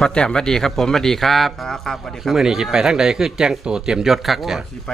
พอแต้มสวัสดีครับผมสวัสดีครับครับครับสวัสดีครับเมื่อนี้สิไปทางใดคือแจ้งตัวเตรียมยศคักโอ้แท้สิไป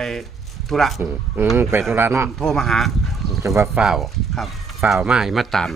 ธุระอืมอืมไปธุระเนาะโทรมาหาจะว่าฝ้าวครับฝ้าวมาให้มาตาม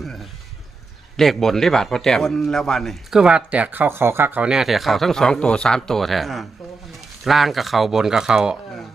เลขบนที่บาทพอแต้มคนแล้ววันนี่ คือว่าแตกเข้าเขาคักเขาแน่แต่เขาทั้งสองตัวสามตัวแท้อ่าล่างกับเขาบนกับเขาอ่า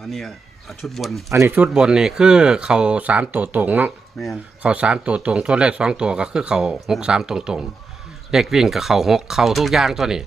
อันนี้เอาชุดบนอันนี้ชุดบนนี่คือเขาสามตัวตรงเนาะแม่นเขาสามตัวตรงตัวเลขสองตัวก็คือเขาหกสามตรงตรงๆ เลขวิ่งกับเขาหกเขาทุกอย่างตัวนี้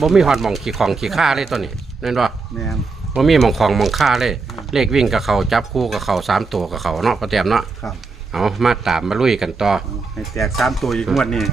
บ่มีหอดหมองขี่ของขี่ข้าเลยตัวนี้นั่นบ่แม่นว่ามีหมองของหมองค่าเลย เลขวิ่งกับเขาจับคู่กับเขาสามตัวกับเขาเนาะประเตรียมเนาะครับเอามาตามมาลุยกันต่อเอาให้แตกสามตัวอีกงวดนี้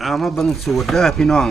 เอามาเบิ่งสูตรเด้อพี่น้อง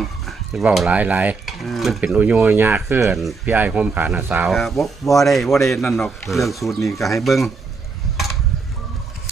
เว้าหลายหลายอืมมันเป็นอุโยยาเคลื่อนพี่ไอ้ายห่มผ่าหน้าสาวก็บ่บ่ได้บ่ได้นั่นดอกเรื่องสูตรนี่ก็ให้เบิ่ง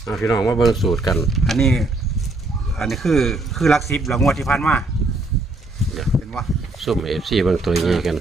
เอาพี่น้องมาเบิ่งสูตรกันอันนี้ อันนี้คือคือหลักสิบหลังงวดที่ผ่านมาเดี๋ยวเห็นบ่ซุ่มเอฟซีเบิ่งตัวใหญ่กัน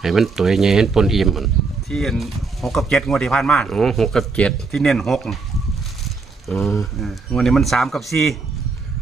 ให้มันตัวใหญ่เห็นปนอิ่มมันที่อันหกกับเจ็ดงวดที่ผ่านมาอ๋อหกกับเจ็ดที่เน้นหกอ๋อเอองวดนี้มันสามกับสี่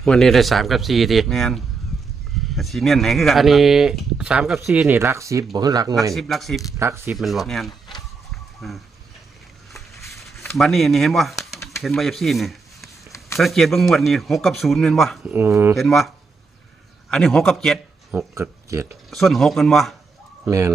วันนี้ได้สามกับสี่ทีแมนแต่สีเนียนไหนคือกันอันนี้สามกับสี่นี่รักสิบบอกให้รักหน่ลัวยกสิบลักสิบรักสิบมันบอกแมนอ่าบันนี้นี่เห็นบ่ เห็นบ่เอฟซีนี่สังเกตเบางงวดนี่หกกับศูนย์เห็นบ่อืมเห็นบ่อันนี้หกกับเจ็ดหกกับเจ็ดส้นหกเห็นบ่แมน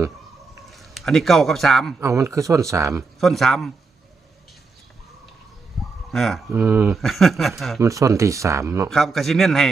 อันนี้เก้ากับสามเอามันคือส้นสามส้นสามอ่า อืม มันส้นที่สามเนาะครับกระสิเนียนให้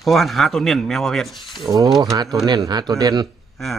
เพราะว่าหาตัวเนียนแม่พ่อเพชรโอ้หาตัวเน้นหาตัวเด่นอ่า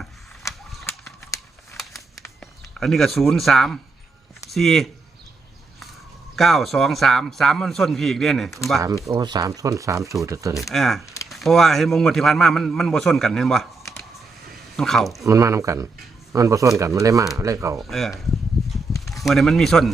อันนี้ก็ศูนย์สาม สี่เก้าสองสามสามมันส้นพีอีกเด้เนี่ยเห็นปะสามโอ้สามส้นสามสูตรตัวนี้อ่าเพราะว่าเห็นบางงวดที่ผ่านมามันมันบ่ส้นกันเห็นปะมันเข่ามันมานำกัน มันผสมกันมันเลยมาเลยเก่าเออวันนี้มันมีส้น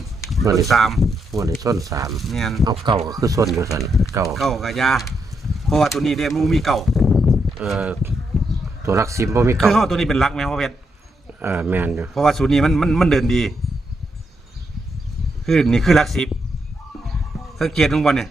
วันส้นี้นสามวันนี้ส้นสามเนี่ยเอาเก่าก็คือส้นอยู่สันเก่าเก้ากับยาเพราะว่าตัวนี้เด้มูมีเก่าเอ่อตัวรักซิมบ่มีคืเก่าอเขาตัวนี้เป็นรักไหมพ่อเพชรเออแมนอยู่เพราะว่าสูตรนี้มันมันมันเดินดี คือนี่คือรักสิบสังเกตตรงบนเนี่ย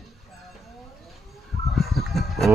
โอ้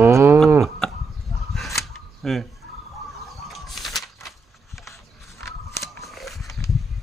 เออ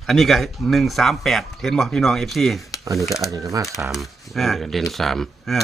อันนี้ก็หนึ่งสามแปดเห็นบ่พี่น้องเอฟซี อันนี้ก็อันนี้ก็มาสามอันอ่า นี้ก็เด่นสามอ่า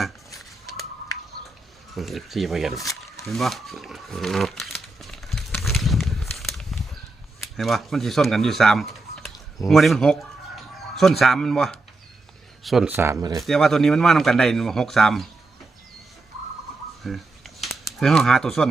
อีกสี่ไปกันเห็นบ่อ๋อเห็นบ่มันสิส้นกันอยู่สามงวดนี้มันหกส้นสามมันบ่ ส้นสามมาเลยแต่ว่าตัวนี้มันมานำกันได้หกสามเออคือเขาหาตัวส้น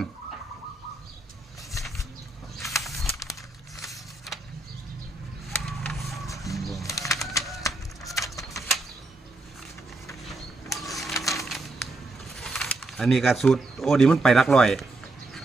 อันนี้ก็สูตรโอ้ดีมันไปหลักร้อย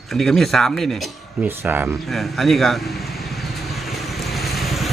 อันนี้ก็มีสามนี่นี่มีสามเอออันนี้ก็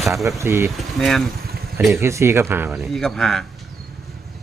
สามกับสี่แมน อันนี้คือสี่กับห้าวันนี้สี่กับห้า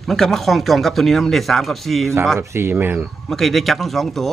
มันก็มาคล้องจองกับตัวนี้นะมันได้สามกับสี่แม่นสามบ่กับสี่แมนมันเคยได้จับทั้งสองตัว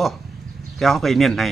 แต่เขาเคยเน้นให้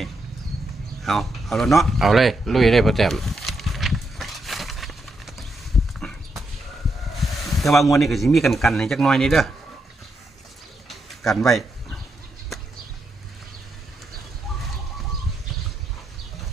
เอาเอาแล้วเนาะเอาเลยลุยเลยประแจมแต่ว่างวดนี้ก็สิมีกันกันให้จักหน้อยนี่เด้อกันไว้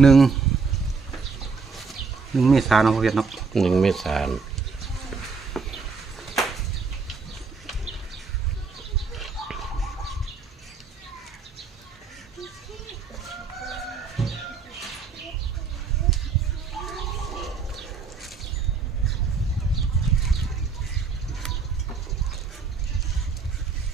หนึ่งหนึ่งเมษาเนาะพ่อเวียดเนาะหนึ่งเมษา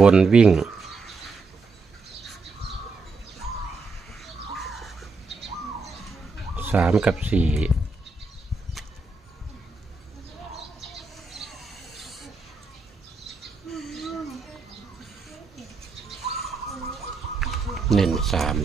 บนวิ่ง สามกับสี่เน้นสาม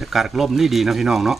อากาศลมนี่ดีนะพี่น้องเนาะ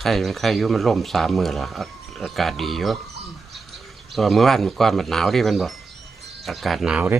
ไข่มันไข่อยุ่มันร่มสามมือแล้วอากาศดีอยู่ตัวเมื่อวานเมื่อก่อนมันหนาวดิมันบอกอากาศหนาวดิ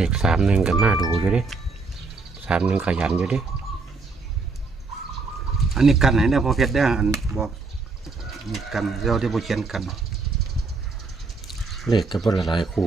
เลขสามหนึ่งกับมาดูอยู่ดิสามหนึ่งขยันอยู่ดิอันนี้กันไหนเนี่ยพอเพชรได้ออันบอกนี่กันเราได้บเขียนกันเลขก็เป็นหลายคู่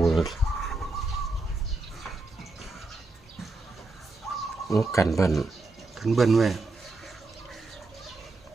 โอ้กันเบิ้นกันเบิ้นไว้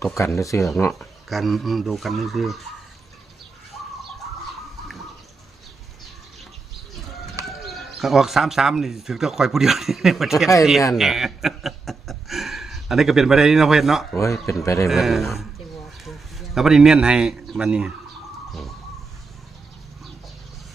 ตัวกันได้เสื้อเนาะ กันอืมดูกันซื่อๆ ก็ออกสามสามนี่ถึงต้องคอยผู้เดียวในประเทศใช่แม่นน่ะ อันนี้ก็เป็นไปได้นะเพื่อนเนาะ โอ้ยเป็นไปได้เบิ้นเนาะแล้วประเด็นเน้นให้มันนี่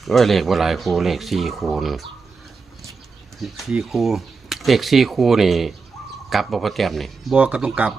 โอ้ยเลขว่าหลายคู่เลขสี่คู่นึงสี่คู่เลขสี่คู่นี่กลับบ่พอแต้มนี่บวกก็ต้องกลับ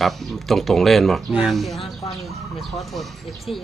กลับตรงตรงๆเล่นบ่แม่นเดี๋ยวห้าก้อนเดี๋ยวขอโทษเอฟซี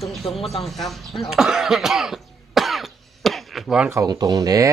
ตรงตรงๆก็ต้องกลับมันออก วอนเขาตรงๆเด้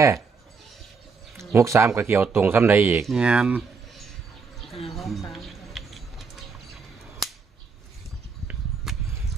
หกสามก็เกี่ยวตรงซ้ำใดอีก แม่นห้าหกสาม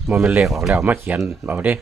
มันเป็นเลขออกแล้วมาเขียนเอาเด้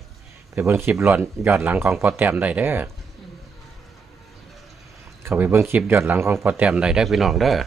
ไปเบิ่งคลิปย้อนย้อนหลังของพอแต้มได้เด้อเข้าไปเบิ่งคลิปย้อนหลังของพอแต้มได้ได้อพี่น้องเด้อ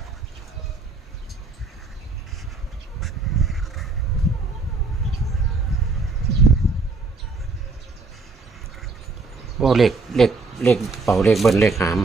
อ้เลขเลขเลขเป่าเลขเบิ้ลเลขหาม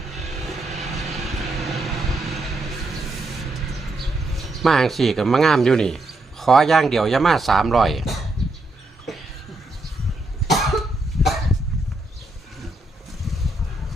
มาอังสี่กับมางามอยู่นี่ ขอย่างเดียวอยามาสามร้อย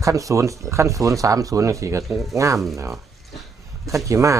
ขั้นศูนย์ขั้นศูนย์สามศูนย์สี่ก็ง่ามแล้วขั้นขีมา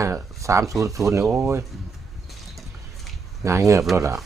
สามศูนย์ศูนย์เนี่ยโอ้ยงายเงือบแล้วล่ะ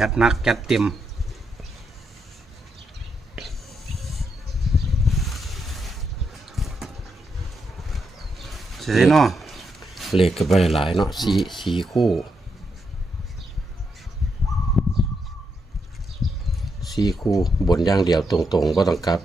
จัดหนักจัดเต็มเสร็จเนาะเลขก็ไปหลายเนาะสีสีคู่สีคู่บนอย่างเดียวตรงๆก็ต้องกลับ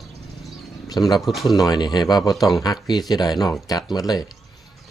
สำหรับผู้ทุนหน่อยนี่ให้ว่าบ่ต้องฮักพี่เสียดายน้องจัดหมดเลย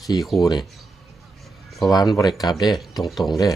สีคู่นี่เพราะว่ามันบริกลับเด้ ตรงๆเด้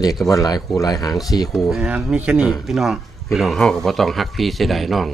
เลขกก็บ่หลายคู่หลายหางสี่คู่มีแค่นี้พี่น้องพี่น้องเฮาก็บ่ต้องฮักพี่เสียดายน้อง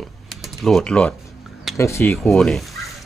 โหลดโหลดทั้งสี่คู่นี่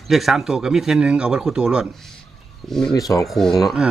เรียกสามตัวก็มีเทนหนึ่งเอาไว้คู่ตัวรอดมีมีสองคู่เนาะอ่า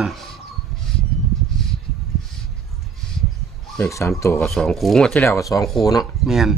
เลขสามตัวกับสองคู่งวดที่แล้วกับสองคู่เนาะแมน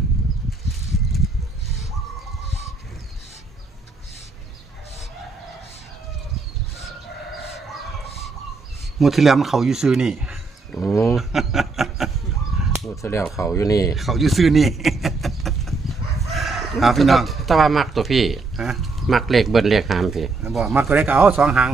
มวดที่แล้วมันเขาอยู่ซื้อนี่ โอ้งูเสลียวเขาอยู่นี่เขาอยู่ซื้อนี่ ครับพี่น้องแต่ว่ามักตัวพี่ ฮะมักเลขเบิ้ลเลขหามพี่บอกมักตัวเล็กก็เอาสองหาง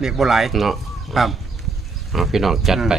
เรียกบ่หลายเนาะครับ เอาพี่น้องจัดไป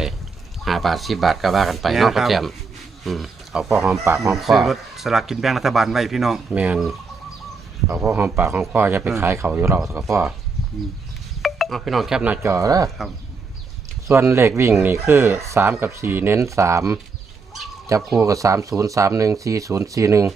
หาบาทสิบบาทก็ว่ากันไปเนี่ยเนาะครักระบเทียมอืมเอาพ่อหอมปากหอมคอซื้อรถสลากกินแบ่งรัฐบาลไว้พี่น้อง แมนเอาพ่อหอมปากหอมคอจะไปขายเขาอยู่เราสักพ่ออม เอาพี่น้องแคปหน้าจอแล้วครับ ส่วนเลขวิ่งนี่คือสามกับสี่เน้นสามจับคู่กับสามศูนย์สามหนึ่งสี่ศูนย์สี่หนึ่ง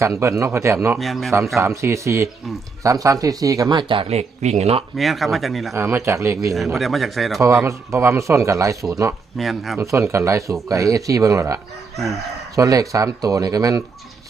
กันเบิ้ลเนาะพอแถมเนาะแม่นแม่นสามครัสามบสี่สี่อืม สามสามสี่สี่ก็มาจากเลขวิ่งอะเนาะแม่นครับมาจากนี่แหละอ่ามาจากเลขวิ่งอะบ่เนาะได้มาจากไสหรอกเพราะว่ามันเพราะว่ามันส้นกันหลายสูตรเนาะแม่นครับมันส้นกันหลายสูตรกับเอซี่เบิ้งแล้วล่ะอืมส่วนเลขสามตัวนี่ก็แม่น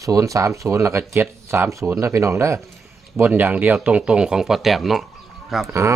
ศูนย์สามศูนย์แล้วก็เจ็ดสามศูนย์นะพี่น้องเด้อบนอย่างเดียวตรงๆของพอแต้มเนาะครับ เอา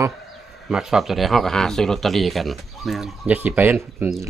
มักชอบตัวใดห้องก็หาซื้อลอตเตอรี่กันแม่นอย่าขี่ไป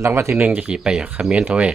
รางวัลที่หนึ่งจะขี่ไปเขมิ้นเถอะเว้ย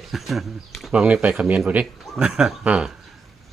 ลองนี่ไปเขมิ้นพูดดิอ่า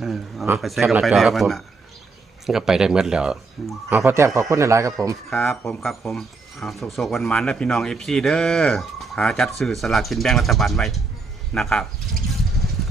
เออเอาเอาไปใส่กับไปแคปหน้าจอแล้ครัวบมันผมน่ะก็ไปได้เมื่อแล้วเอาพอแต้มขอบคุณในไลน์ครับผม ครับผมครับผมเอาโศกๆวันมันๆนะพี่น้อง FC เด้อหาจัดซื้อสลากกินแบ่งรัฐบาลไว้นะครับ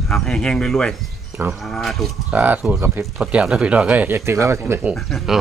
เอาแห้งๆรวยเอาๆอ่าถูกสาธุกับพอแต้มได้อพี่น้องเอ้ยอยากติดแล้ววันที่หนึ่งเอา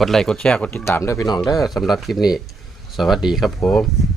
กดไลค์กดแชร์กดติดตามได้อพี่น้องเด้อสำหรับคลิปนี้ สวัสดีครับผม